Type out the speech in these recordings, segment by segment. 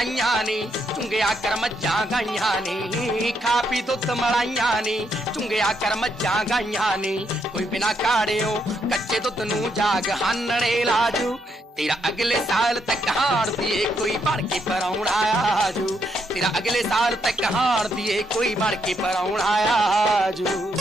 ਮਲਾਈਆਂ ਨੀ, ਚੁੰਗਿਆ ਕਰ ਮੱਝਾਂ ਗਾਈਆਂ ਨੀ, ਖਾ ਪੀ ਦੁੱਧ ਮਲਾਈਆਂ ਨੀ, ਚੁੰਗਿਆ ਕਰ ਮੱਝਾਂ ਗਾਈਆਂ ਨੀ, ਕੋਈ ਬਿਨਾ ਕਾੜਿਓ ਕੱਚੇ ਦੁੱਧ ਨੂੰ ਜਾਗ, ਹਾਨਣੇ ਲਾਜੂ, ਤੇਰਾ ਅਗਲੇ ਸਾਲ ਤੱਕ ਹਾਰ ਦੀਏ, ਕੋਈ ਬਣ ਕੇ ਪਰਾਉਣਾ ਆਜੂ, ਤੇਰਾ ਅਗਲੇ ਸਾਲ ਤੱਕ ਹਾਰ ਦੀਏ, ਕੋਈ ਬਣ ਕੇ ਪਰਾਉਣਾ ਆਜੂ।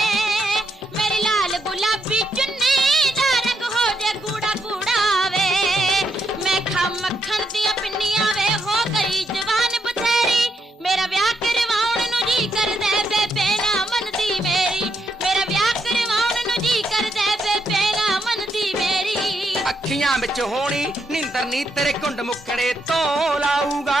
ਅੱਖੀਆਂ ਵਿੱਚ ਹੋਣੀ, ਨਿੰਦਰ ਨੀ ਤੇਰੇ ਕੁੰਡ ਮੁਖੜੇ ਤੋਂ ਲਾਊਗਾ।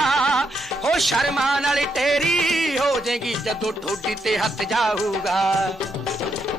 ਹੋ ਸ਼ਰਮਾ ਨਾਲ ਤੇਰੀ ਹੋ ਜਾਏਗੀ ਜਦੋਂ ਠੋਡੀ ਤੇ ਹੱਥ ਜਾਊਗਾ।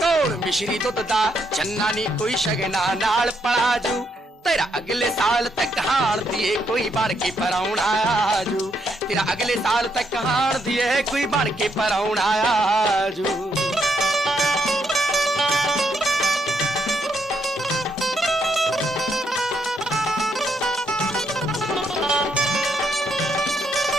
ਕੋਲ ਮਿਸ਼ਰੀ ਦੁੱਧ ਦਾ ਚੰਨਾ ਨੀ ਕੋਈ ਸ਼ਗਨਾ ਨਾਲ ਪਲਾਜੂ। ਤੇਰਾ ਅਗਲੇ ਸਾਲ ਤੱਕ ਹਾਰ ਦੀਏ ਕੋਈ ਬਣ ਕੇ ਪਰਾਉਣਾ ਆਜੂ। ਤੇਰਾ ਅਗਲੇ ਸਾਲ ਤੱਕ ਹਾਰ ਦੀਏ ਕੋਈ ਬਣ ਕੇ ਪਰਾਉਣਾ ਆਜੂ।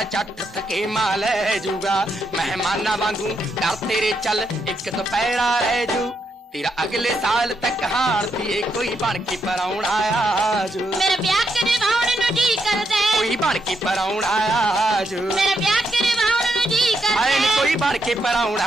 ਬਾਹਾਂ ਨੀ ਤੇਰਾ ਚੱਟ ਥਕੇ ਮਾ ਲੈ ਜੂਗਾ। ਮਹਿਮਾਨਾਂ ਵਾਂਗੂ ਕਰ ਤੇਰੇ ਚੱਲ ਇੱਕ ਦੁਪਹਿਰਾ ਰਹਿ ਜੂ। ਤੇਰਾ ਅਗਲੇ ਸਾਲ ਤੱਕ ਹਾਰ ਦੀਏ ਕੋਈ ਬਣ ਕੇ ਪਰਾਉਣਾ ਆਜੂ ਮੇਰਾ ਵਿਆਹ ਕਰਵਾਉਣ ਨੂੰ ਜੀ ਕਰਦੇ ਕੋਈ ਬਣ ਕੇ ਪਰਾਉਣਾ ਆਜੂ ਮੇਰਾ ਵਿਆਹ ਕਰਵਾਉਣ ਨੂੰ ਜੀ ਹਾਏ ਕਰਦੇ ਕੋਈ ਬਣ ਕੇ ਪਰਾਉਣਾ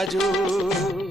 ਆਜੂ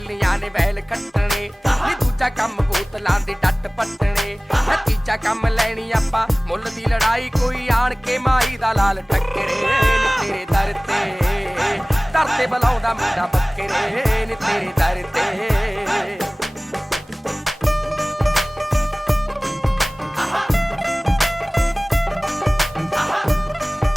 ਕੰਮ ਨੇ ਬੈਲ ਕੱਟਣੇ। ਨੀ ਦੂਜਾ ਕੰਮ ਬੋਤਲਾਂ ਦੀ ਡੱਟ ਪੱਟਣੇ। ਹੈ ਤੀਜਾ ਕੰਮ ਲੈਣੀ ਆਪਾਂ ਮੁੱਲ ਦੀ ਲੜਾਈ, ਕੋਈ ਆਣ ਕੇ ਮਾਈ ਦਾ ਲਾਲ ਟੱਕਰੇ ਨੀ ਤੇਰੇ ਦਰ ਤੇ ਦਰ ਤੇ ਬਲਾਉਂਦਾ ਮੁੰਡਾ ਬੱਕਰੇ। ਨੀ ਤੇਰੇ ਦਰ ਤੇ।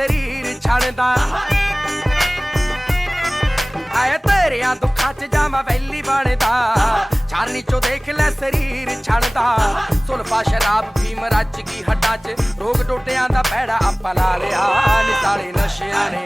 ਸਰੀਰ ਛਣਦਾ ਆਏ ਤੇਰਿਆਂ ਦੁੱਖਾਂ 'ਚ ਜਾਵਾਂ ਵੈਲੀ ਬਣਦਾ। ਛਾਨਣੀ 'ਚੋਂ ਦੇਖ ਲੈ ਸਰੀਰ ਛਣਦਾ ਸੁਲਫਾ ਸ਼ਰਾਬ ਫੀਮ ਰੱਜ ਗਈ ਹੱਡਾਂ 'ਚ। ਰੋਗ ਟੋਟਿਆਂ ਦਾ ਪੈੜਾ ਆਪਾਂ ਲਾ ਲਿਆ। ਨਿਸਾਲੇ ਨਸ਼ਿਆਂ ਨੇ।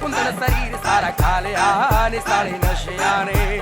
ਕੁੰਦਨ ਸਰੀਰ ਸਾਰਾ ਖਾ ਲਿਆ। ਨਿਸਾਲੇ ਨਸ਼ਿਆਂ ਨੇ।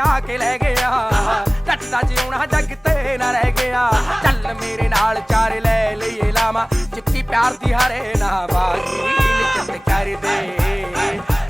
ਤੈਨੂੰ ਕੇ ਲੈ ਗਿਆ। ਜੱਟ ਜਿਉਣਾ ਜੱਗ ਤੇ ਨਾ ਰਹਿ ਗਿਆ। ਚੱਲ ਮੇਰੇ ਨਾਲ ਚਾਰ ਲੈ ਲਈਏ ਲਾਵਾਂ। ਚਿੱਟੀ ਪਿਆਰ ਦੀ ਹਰੇ ਨਾ ਬਾਜੀ ਨਿਚਤ ਕਰ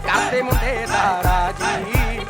ਕਰਦੇ ਮੁੰਡੇ ਦਾ ਰਾਜੀ।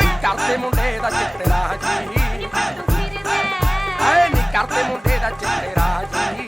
ਤੂੰ ਕਰਦੇ ਮੁੰਡੇ ਦਾ ਚਿੱਤ ਰਾਜੀ। ਆਏ ਨੀ ਕਰਦੇ ਮੁੰਡੇ ਦਾ ਚਿੱਤ ਰਾਜੀ।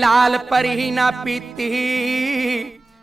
ਲਾਲ ਪਰੀ ਨਾ ਪੀਤੀ।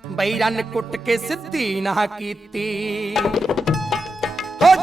ਬਈ ਰਨ ਕੁੱਟ ਕੇ ਸਿੱਧੀ ਨਾ ਕੀਤੀ।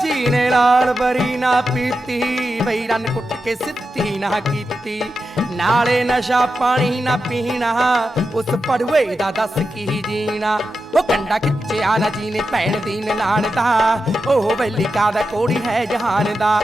ਜੀ ਨੇ ਲਾਲ ਬਰੀ ਨਾ ਪੀਤੀ, ਬਈ ਰਨ ਕੁੱਟ ਕੇ ਸਿੱਧੀ ਨਾ ਕੀਤੀ। ਨਾਲੇ ਨਸ਼ਾ ਪਾਣੀ ਨਾ ਪੀਣਾ, ਉਸ ਪੜਵੇ ਦਾ ਦੱਸ ਕੀ ਜੀਣਾ। ਉਹ ਕੰਡਾ ਖਿੱਚਿਆ ਨਾ ਜੀ ਨੇ ਭੈਣ ਦੀ ਨਾਨ ਦਾ। ਉਹ ਵੈਲਿਕਾ ਦਾ ਕੋੜੀ ਹੈ ਜਹਾਨ ਦਾ।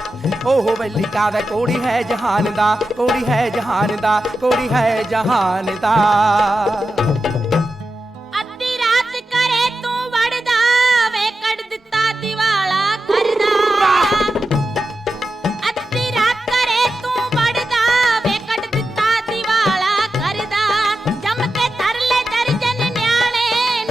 ਉਹ ਵੈਲਿਕਾ ਦਾ ਕੋੜੀ ਹੈ ਜਹਾਨ ਦਾ, ਕੋੜੀ ਹੈ ਜਹਾਨ ਦਾ, ਕੋੜੀ ਹੈ ਜਹਾਨ ਦਾ।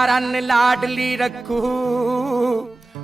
ਹੋ ਰਨ ਲਾਡਲੀ ਰੱਖੂ।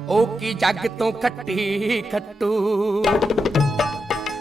ਉਹ ਕੀ ਜੱਗ ਤੋਂ ਖੱਟੀ ਖੱਟੂ।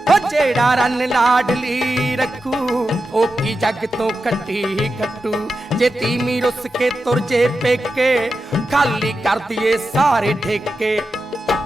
ਹੋ ਜਿਹੜਾ ਰਨ ਲਾਡਲੀ ਰੱਖੂ, ਉਹ ਕੀ ਜੱਗ ਤੋਂ ਖੱਟੀ ਖੱਟੂ। ਜੇ ਤੀਮੀ ਰੁੱਸ ਕੇ ਤੁਰ ਜੇ ਪੇਕੇ, ਖਾਲੀ ਕਰ ਦਈਏ ਸਾਰੇ ਠੇਕੇ।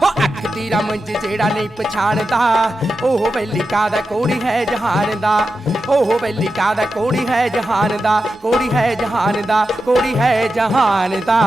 ਉਹ ਅੱਖ ਦੀ ਰਮਜ ਜਿਹੜਾ ਨਹੀਂ ਪਛਾਣਦਾ। ਉਹ ਵੈਲਿਕਾ ਦਾ ਕੋੜੀ ਹੈ ਜਹਾਨ ਦਾ। ਉਹ ਬੈਲੀ ਕਾਦਾ ਕੋੜੀ ਹੈ ਜਹਾਨ ਦਾ। ਕੋੜੀ ਹੈ ਜਹਾਨ ਦਾ। ਕੋੜੀ ਹੈ ਜਹਾਨ ਦਾ।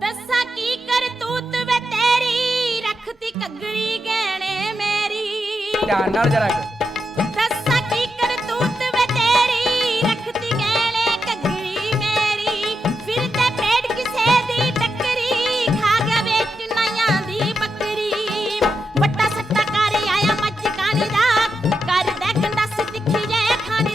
ਦੱਸਾਂ ਕੀ ਕਰਤੂਤ ਵੇ ਤੇਰੀ? ਰੱਖਤੀ ਕੱਗਰੀ ਗਹਿਣੇ ਮੇਰੀ। ਧਿਆਨ ਨਾਲ ਜਰਾ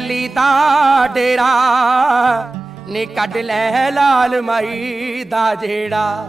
ਬੈਲੀ ਦਾ ਡੇਰਾ ਨੀ ਕੱਢ ਲੈ ਲਾਲ ਮਾਈ ਦਾ ਜਿਹੜਾ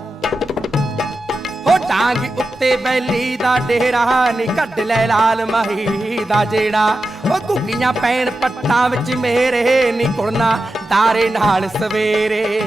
ਹੋ ਟਾਂਗੀ ਉੱਤੇ ਬੈਲੀ ਦਾ ਡੇਰਾ ਨੀ ਕੱਢ ਲੈ ਲਾਲ ਮਾਈ ਦਾ ਜਿਹੜਾ ਉਹ ਘੁੱਗੀਆਂ ਪੈਣ ਪੱਟਾਂ ਵਿੱਚ ਮੇਰੇ ਨੀ ਕੁੜਨਾ ਤਾਰੇ ਨਾਲ ਸਵੇਰੇ।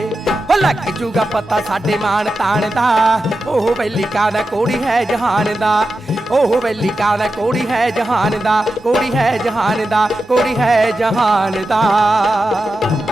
ਉਹ ਲੱਗ ਜੂਗਾ ਪਤਾ ਸਾਡੇ ਮਾਨ ਤਾਣ ਦਾ, ਉਹ ਬੈਲੀ ਕਾਦਾ ਕੋੜੀ ਹੈ ਜਹਾਨ ਦਾ। ਉਹ ਬੈਲੀ ਕਾਦਾ ਕੋੜੀ ਹੈ ਜਹਾਨ ਦਾ, ਕੋੜੀ ਹੈ ਜਹਾਨ ਦਾ, ਕੋੜੀ ਹੈ ਜਹਾਨ ਦਾ।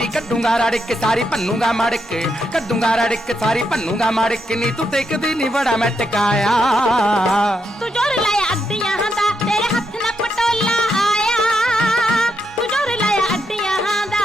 ਤੇਰੀ ਕੱਢੂੰਗਾ ਰੜਕ ਸਾਰੀ ਭੰਨੂਗਾ ਮੜਕ। ਕੱਢੂੰਗਾ ਰੜਕ ਸਾਰੀ ਭੰਨੂਗਾ ਮੜਕ। ਨੀ ਤੂੰ ਟਿਕਦੀ ਨੀ ਬੜਾ ਮੈਂ ਟਿਕਾਇਆ ਤੂੰ ਜੋਰ ਲਾਇਆ ਅੱਡੀਆਂ ਦਾ ਤੇਰੇ ਹੱਥ ਨਾਲ ਪਟੋਲਾ ਆਇਆ। ਤੂੰ ਜੋਰ ਲਾਇਆ ਅੱਡੀਆਂ ਦਾ।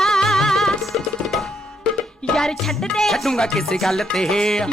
ਯਾਰ ਛੱਡ ਦੇ। ਛੱਡੂੰਗਾ ਕਿਸੇ ਗੱਲ ਤੇ।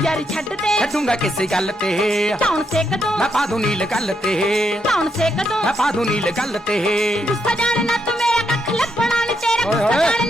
ਯਾਰ ਛੱਡ ਦੇ। ਛੱਡੂੰਗਾ ਕਿਸੇ ਗੱਲ ਤੇ। ਧੌਣ ਸੇਕ ਦੋ। ਮੈਂ ਪਾ ਦੂੰ ਨੀਲ ਗੱਲ ਤੇ। ਧੌਣ ਸੇਕ ਦੋ। ਮੈਂ ਪਾ ਦੂੰ ਨੀਲ ਗੱਲ ਤੇ। ਗੁੱਸਾ ਜਾਣ ਨਾ ਤੂੰ ਮੇਰਾ ਕੱਖ ਲੱਭਣਾ ਨੀ ਤੇਰਾ ਗੁੱਸਾ ਹੋਏ।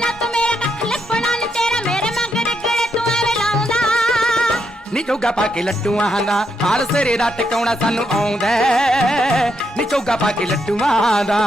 ਨੀ ਚੋਗਾ ਪਾ ਕੇ ਲੱਟੂਆਂ ਦਾ ਹਾਲ ਸਿਰੇ ਦਾ ਟਿਕਾਉਣਾ ਸਾਨੂੰ ਆਉਂਦਾ ਹੈ। ਨੀ ਚੋਗਾ ਪਾ ਕੇ ਲੱਟੂਆਂ ਦਾ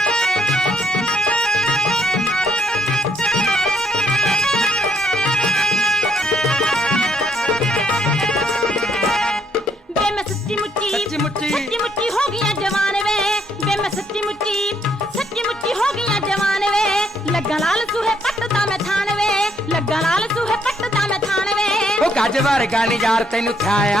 ਗੱਜ ਵਰਗਾ ਨੀ ਯਾਰ ਤੈਨੂੰ ਥਾਇਆ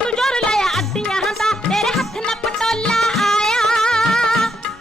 ਤੂੰ ਜੋਰ ਲਾਇਆ ਅੱਡੀਆਂ ਦਾ ਤੇਰੇ ਹੱਥ ਨਾਲ ਪਟੋਲਾ ਆਇਆ।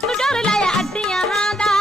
ਤੂੰ ਜੋਰ ਲਾਇਆ ਅੱਡੀਆਂ ਦਾ।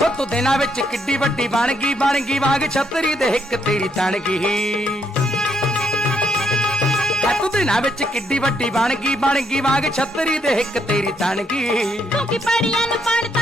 ਹੋ ਤੂੰ ਦਿਨਾਂ ਵਿੱਚ ਕਿੱਡੀ ਵੱਡੀ ਬਣ ਗਈ ਬਣ ਗਈ ਵਾਂਗ ਛਤਰੀ ਦੇ ਹਿੱਕ ਤੇਰੀ ਤਣ ਗਈ। ਹੈ ਤੂੰ ਦਿਨਾਂ ਵਿੱਚ ਕਿੱਡੀ ਵੱਡੀ ਬਣ ਗਈ ਬਣ ਗਈ ਵਾਂਗ ਛਤਰੀ ਦੇ ਹਿੱਕ ਤੇਰੀ ਤਣ ਗਈ। ਤੂੰ ਕੀ ਪੜੀਆਂ ਨੂੰ ਪੜ ਤਾਂ ਪੜਾਉਂਦਾ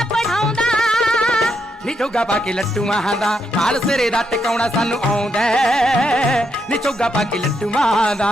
ਨੀ ਚੋਗਾ ਪਾ ਕੇ ਲੱਟੂਆਂ ਦਾ ਹਾਲ ਸਿਰੇ ਦਾ ਟਿਕਾਉਣਾ ਸਾਨੂੰ ਆਉਂਦਾ ਹੈ। ਨੀ ਚੋਗਾ ਪਾ ਕੇ ਲੱਟੂਆਂ ਦਾ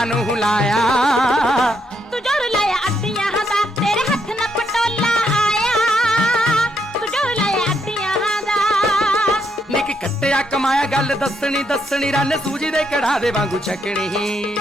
ਮੁੱਠੀਆਂ ਨੂੰ ਲਾਇਆ ਤੂੰ ਜੋਰ ਲਾਇਆ ਅੱਡੀਆਂ ਦਾ ਤੇਰੇ ਹੱਥ ਨਾਲ ਪਟੋਲਾ ਆਇਆ। ਤੂੰ ਜੋਰ ਲਾਇਆ ਅੱਡੀਆਂ ਦਾ। ਨੀ ਕਿ ਕੱਟਿਆ ਕਮਾਇਆ ਗੱਲ ਦੱਸਣੀ ਦੱਸਣੀ ਰੰਨ ਸੂਜੀ ਦੇ ਕੜਾ ਦੇ ਵਾਂਗੂ ਛਕਣੀ।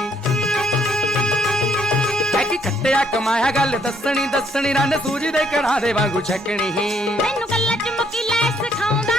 ਕਿ ਖੱਟਿਆ ਕਮਾਇਆ ਗੱਲ ਦੱਸਣੀ ਦੱਸਣੀ ਰੰਨ ਸੂਜੀ ਦੇ ਕੜਾ ਦੇ ਵਾਂਗੂ ਛਕਣੀ। ਤੈਨੂੰ ਗੱਲਾਂ ਚ ਮੁਕੀਲਾ ਸਿਖਾਉਂਦਾ।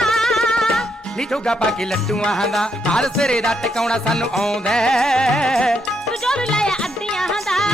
ਨੀ ਜੋਗਾ ਪਾ ਕੇ ਲੱਡੂਆਂ ਦਾ ਹਾਲ ਸਿਰੇ ਦਾ ਟਿਕਾਉਣਾ ਸਾਨੂੰ ਆਉਂਦਾ।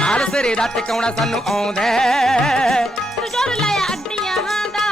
ਹਾਲ ਸਿਰੇ ਦਾ ਟਿਕਾਉਣਾ ਸਾਨੂੰ ਆਉਂਦਾ ਹੈ। ਤੂੰ ਜੋਰ ਲਾਇਆ ਅੱਡੀਆਂ ਦਾ।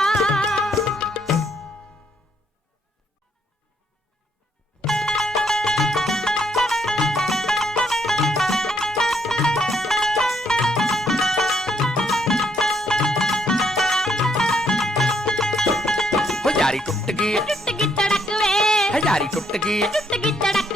ਹੋ ਯਾਰੀ ਟੁੱਟ ਗਈ ਟੁੱਟ ਗਈ ਤੜਕ ਵੇ ਹਜ਼ਾਰੀ ਟੁੱਟ ਗਈ ਟੁੱਟ ਗਈ ਤੜਕ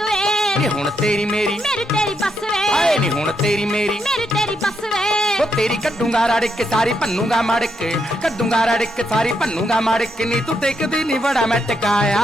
ਵੇ ਹੁਣ ਤੇਰੀ ਮੇਰੀ। ਮੇਰੀ ਤੇਰੀ ਬੱਸ ਵੇ। ਹਾਏ ਨੀ ਹੁਣ ਤੇਰੀ ਮੇਰੀ। ਮੇਰੀ ਤੇਰੀ ਬੱਸ ਵੇ। ਉਹ ਤੇਰੀ ਕੱਢੂੰਗਾ ਰੜਕ ਸਾਰੀ ਭੰਨੂਗਾ ਮੜਕ ਕੱਢੂੰਗਾ ਰੜਕ ਸਾਰੀ ਭੰਨੂਗਾ ਮੜਕ ਨੀ ਤੂੰ ਟਿਕਦੀ ਨੀ ਬੜਾ ਮੈਂ ਟਿਕਾਇਆ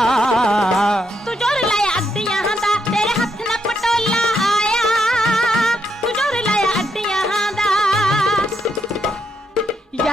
ਤੂੰ ਜੋਰ ਲਾਇਆ ਅੱਡੀਆਂ ਦਾ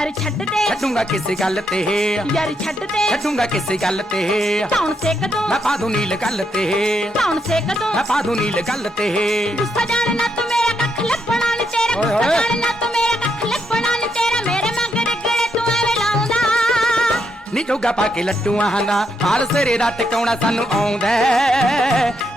ਯਾਰ ਛੱਡ ਦੇ ਛੱਡੂੰਗਾ ਕਿਸੇ ਗੱਲ ਤੇ। ਯਾਰ ਛੱਡ ਦੇ ਛੱਡੂੰਗਾ ਕਿਸੇ ਗੱਲ ਤੇ। ਕੌਣ ਸੇਕ ਦੂੰ ਮੈਂ ਪਾ ਦੂੰ ਨੀਲ ਗੱਲ ਤੇ। ਕੌਣ ਸੇਕ ਦੂੰ ਮੈਂ ਪਾ ਦੂੰ ਨੀਲ ਗੱਲ ਤੇ। ਗੁੱਸਾ ਜਾਣਨਾ ਤੂੰ ਮੇਰਾ ਕੱਖ ਲੱਭਣਾ ਨੀ ਤੇਰਾ। ਗੁੱਸਾ ਹੋਏ। ਜਾਣਨਾ ਤੂੰ ਮੇਰਾ ਕੱਖ ਲੱਭਣਾ ਨੀ ਤੇਰਾ। ਮੇਰੇ ਮਗਰ ਗੜੇ ਤੂੰ ਐਵੇਂ ਲਾਉਂਦਾ? ਨੀ ਚੋਗਾ ਪਾ ਕੇ ਲੱਡੂਆਂ ਦਾ। ਹਾਲ ਸਿਰੇ ਦਾ ਟਿਕਾਉਣਾ ਸਾਨੂੰ ਆਉਂਦਾ।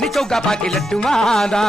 ਨੀ ਚੋਗਾ ਪਾ ਕੇ ਲੱਡੂਆਂ ਦਾ।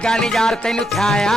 ਗੱਜ ਵਰਗਾ ਨੀ ਯਾਰ ਤੈਨੂੰ ਥਾਇਆ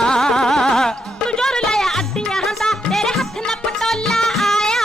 ਤੂੰ ਜੋਰ ਲਾਇਆ ਅੱਡੀਆਂ ਦਾ ਤੇਰੇ ਹੱਥ ਨਾਲ ਪਟੋਲਾ ਆਇਆ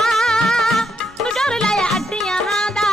ਤੂੰ ਜੋਰ ਲਾਇਆ ਅੱਡੀਆਂ ਦਾ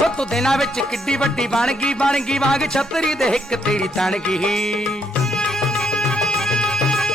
ਉਹ ਤੂੰ ਦਿਨਾਂ ਵਿੱਚ ਕਿੱਡੀ ਵੱਡੀ ਬਣ ਗਈ ਬਣ ਗਈ ਵਾਂਗ ਛਤਰੀ ਦੇ ਹਿੱਕ ਤੇਰੀ ਤਣ ਗਈ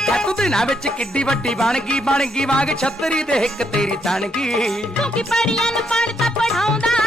ਹੈ ਤੂੰ ਦਿਨਾਂ ਵਿੱਚ ਕਿੱਡੀ ਵੱਡੀ ਬਣ ਗਈ ਬਣ ਗਈ ਵਾਂਗ ਛਤਰੀ ਦੇ ਹਿੱਕ ਤੇਰੀ ਤਣ ਗਈ ਤੂੰ ਕੀ ਪੜੀਆਂ ਨੂੰ ਪੜ ਤਾਂ ਪੜਾਉਂਦਾ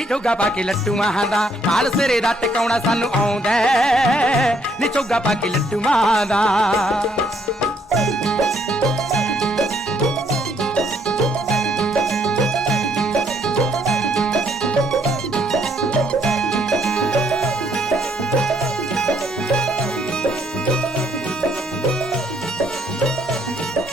ਨੀ ਚੋਗਾ ਪਾ ਕੇ ਲੱਟੂਆਂ ਦਾ ਹਾਲ ਸਿਰੇ ਦਾ ਟਿਕਾਉਣਾ ਸਾਨੂੰ ਆਉਂਦਾ ਹੈ। ਨੀ ਚੋਗਾ ਪਾ ਕੇ ਲੱਟੂਆਂ ਦਾ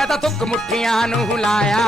ਮੈਂ ਤਾਂ ਥੁੱਕ ਮੁੱਠੀਆਂ ਨੂੰ ਲਾਇਆ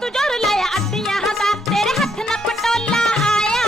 ਤੂੰ ਜੋਰ ਲਾਇਆ ਅੱਡੀਆਂ ਦਾ ਤੇਰੇ ਹੱਥ ਨਾਲ ਪਟੋਲਾ ਆਇਆ।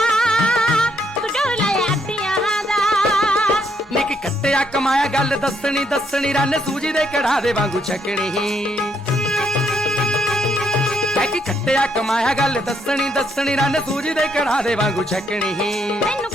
ਤੂੰ ਜੋਰ ਲਾਇਆ ਅੱਡੀਆਂ ਦਾ। ਨੀ ਕਿ ਕੱਟਿਆ ਕਮਾਇਆ ਗੱਲ ਦੱਸਣੀ ਦੱਸਣੀ ਰੰਨ ਸੂਜੀ ਦੇ ਕੜਾ ਦੇ ਵਾਂਗੂ ਛਕਣੀ। ਕਿ ਕੱਟਿਆ ਕਮਾਇਆ ਗੱਲ ਦੱਸਣੀ ਦੱਸਣੀ ਰੰਨ ਸੂਜੀ ਦੇ ਕੜਾ ਦੇ ਵਾਂਗੂ ਛਕਣੀ। ਮੈਨੂੰ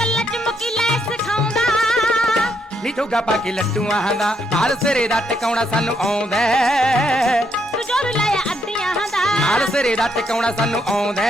ਨੀ ਜੋਗਾ ਪਾ ਕੇ ਲੱਡੂਆਂ ਦਾ ਹਾਲ ਸਿਰੇ ਦਾ ਟਿਕਾਉਣਾ ਸਾਨੂੰ ਆਉਂਦਾ ਹੈ। ਤੂੰ ਜੋਰ ਲਾਇਆ ਅੱਡੀਆਂ ਦਾ ਹਾਲ ਸਿਰੇ ਦਾ ਟਿਕਾਉਣਾ ਸਾਨੂੰ ਆਉਂਦਾ।